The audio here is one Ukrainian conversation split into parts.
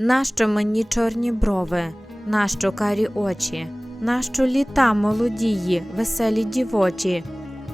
Нащо мені чорні брови, нащо карі очі, нащо літа молодії, веселі дівочі?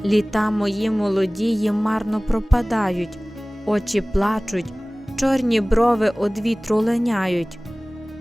Літа мої молодії марно пропадають, очі плачуть, чорні брови од вітру линяють.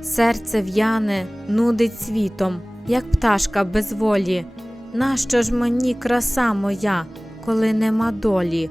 Серце в'яне, нудить світом, як пташка без волі. Нащо ж мені краса моя, коли нема долі?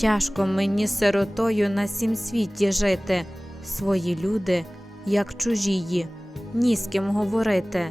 Тяжко мені сиротою на сім світі жити, свої люди, як чужії, ні з ким говорити.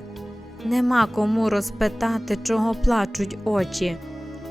Нема кому розпитати, чого плачуть очі,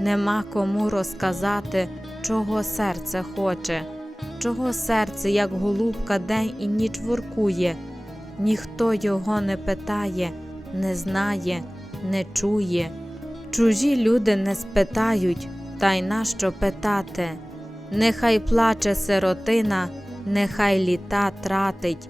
нема кому розказати, чого серце хоче, чого серце, як голубка, день і ніч воркує. Ніхто його не питає, не знає, не чує. Чужі люди не спитають, та й нащо питати. Нехай плаче сиротина, нехай літа тратить.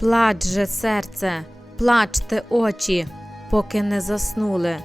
Плач же серце, плачте очі, поки не заснули.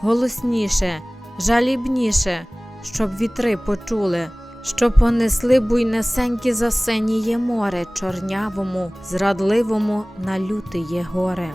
Голосніше, жалібніше, щоб вітри почули, щоб понесли буйнесенькі за синіє море чорнявому, зрадливому на лютиє горе.